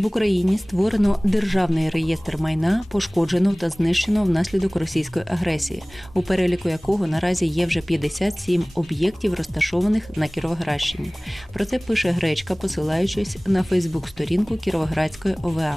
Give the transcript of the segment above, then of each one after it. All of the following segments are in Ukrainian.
В Україні створено державний реєстр майна, пошкодженого та знищеного внаслідок російської агресії, у переліку якого наразі є вже 57 об'єктів, розташованих на Кіровоградщині. Про це пише Гречка, посилаючись на Фейсбук-сторінку Кіровоградської ОВА.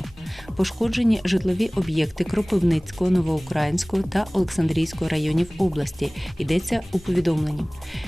Пошкоджені житлові об'єкти Кропивницького, Новоукраїнського та Олександрійського районів області. Йдеться у повідомленні.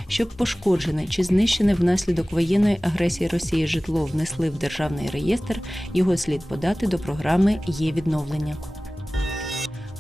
Щоб пошкоджене чи знищене внаслідок воєнної агресії Росії житло внесли в державний реєстр, його слід подати до програми Є відновлення.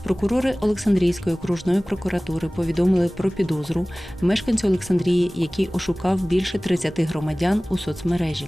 Прокурори Олександрійської окружної прокуратури повідомили про підозру мешканцю Олександрії, який ошукав більше 30 громадян у соцмережі.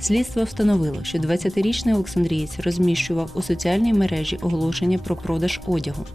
Слідство встановило, що 20-річний Олександрієць розміщував у соціальній мережі оголошення про продаж одягу.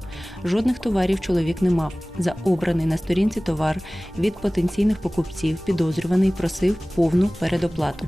Жодних товарів чоловік не мав. За обраний на сторінці товар від потенційних покупців підозрюваний просив повну передоплату.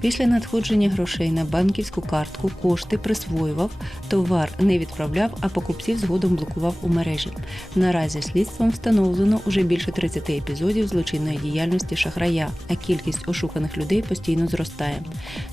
Після надходження грошей на банківську картку кошти присвоював, товар не відправляв, а покупців згодом блокував у мережі. Наразі слідством встановлено уже більше 30 епізодів злочинної діяльності шахрая, а кількість ошуканих людей постійно зростає.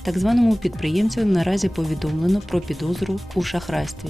Так званому підприємцю наразі повідомлено про підозру у шахрайстві.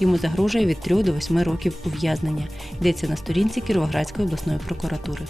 Йому загрожує від 3 до 8 років ув'язнення. Йдеться на сторінці Кіровоградської обласної прокуратури.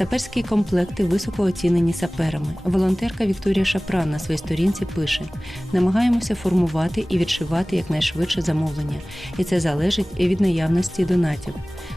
Саперські комплекти високо оцінені саперами. Волонтерка Вікторія Шапран на своїй сторінці пише: намагаємося формувати і відшивати якнайшвидше замовлення, і це залежить від наявності донатів.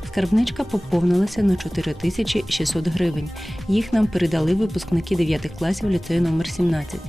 Скарбничка поповнилася на 4600 гривень. Їх нам передали випускники 9 класів ліцею номер 17.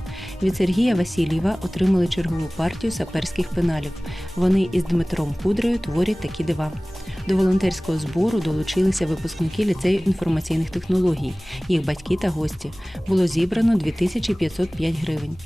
Від Сергія Васильєва отримали чергову партію саперських пеналів. Вони із Дмитром Кудрею творять такі дива. До волонтерського збору долучилися випускники ліцею інформаційних технологій, їх батьки та гості. Було зібрано 2505 гривень.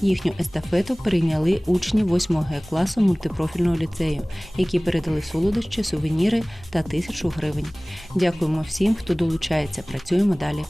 Їхню естафету прийняли учні 8 Г класу мультипрофільного ліцею, які передали солодощі, сувеніри та тисячу гривень. Дякуємо всім, хто долучається. Працюємо далі.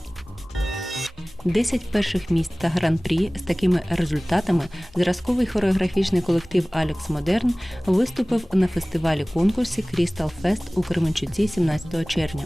10 перших місць та гран-прі з такими результатами зразковий хореографічний колектив Алекс Модерн виступив на фестивалі конкурсі Крістал Фест у Кременчуці 17 червня.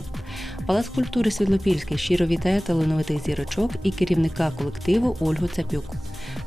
Палац культури Світлопільський щиро вітає талановитих зірочок і керівника колективу Ольгу Цапюк.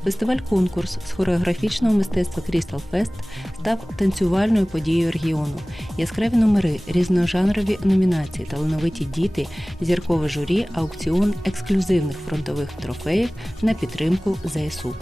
Фестиваль-конкурс з хореографічного мистецтва Крістал Фест став танцювальною подією регіону. Яскраві номери, різножанрові номінації, талановиті діти, зіркове журі, аукціон ексклюзивних фронтових трофеїв на підтримку ЗСУ.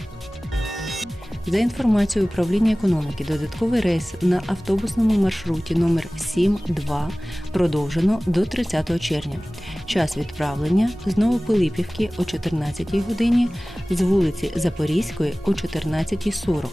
За інформацією управління економіки, додатковий рейс на автобусному маршруті номер 72 продовжено до 30 червня. Час відправлення з Новопилипівки о 14 годині, з вулиці Запорізької о 14.40.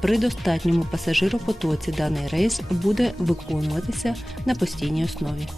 При достатньому пасажиропотоці даний рейс буде виконуватися на постійній основі.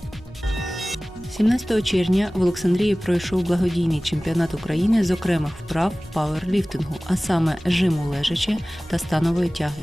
17 червня в Олександрії пройшов благодійний чемпіонат України з окремих вправ пауерліфтингу, а саме жиму лежачі та станової тяги.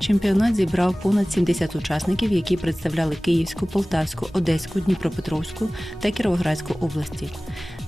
Чемпіонат зібрав понад 70 учасників, які представляли Київську, Полтавську, Одеську, Дніпропетровську та Кіровоградську області.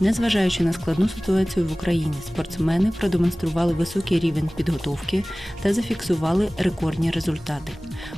Незважаючи на складну ситуацію в Україні, спортсмени продемонстрували високий рівень підготовки та зафіксували рекордні результати.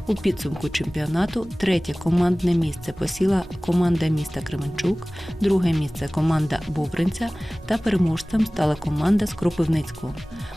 У підсумку чемпіонату третє командне місце посіла команда міста Кременчук, друге місце команда Бобринця та переможцем стала команда з Кропивницького.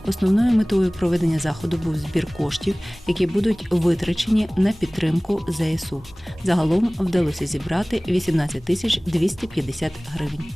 Основною метою проведення заходу був збір коштів, які будуть витрачені на підтримку ЗСУ. Загалом вдалося зібрати 18 тисяч 250 гривень.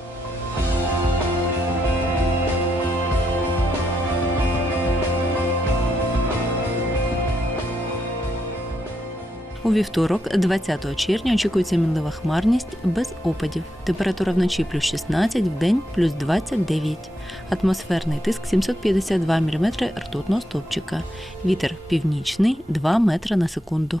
У вівторок, 20 червня, очікується мінлива хмарність без опадів. Температура вночі плюс 16, в день плюс 29. Атмосферний тиск 752 мм ртутного стовпчика. Вітер північний 2 метри на секунду.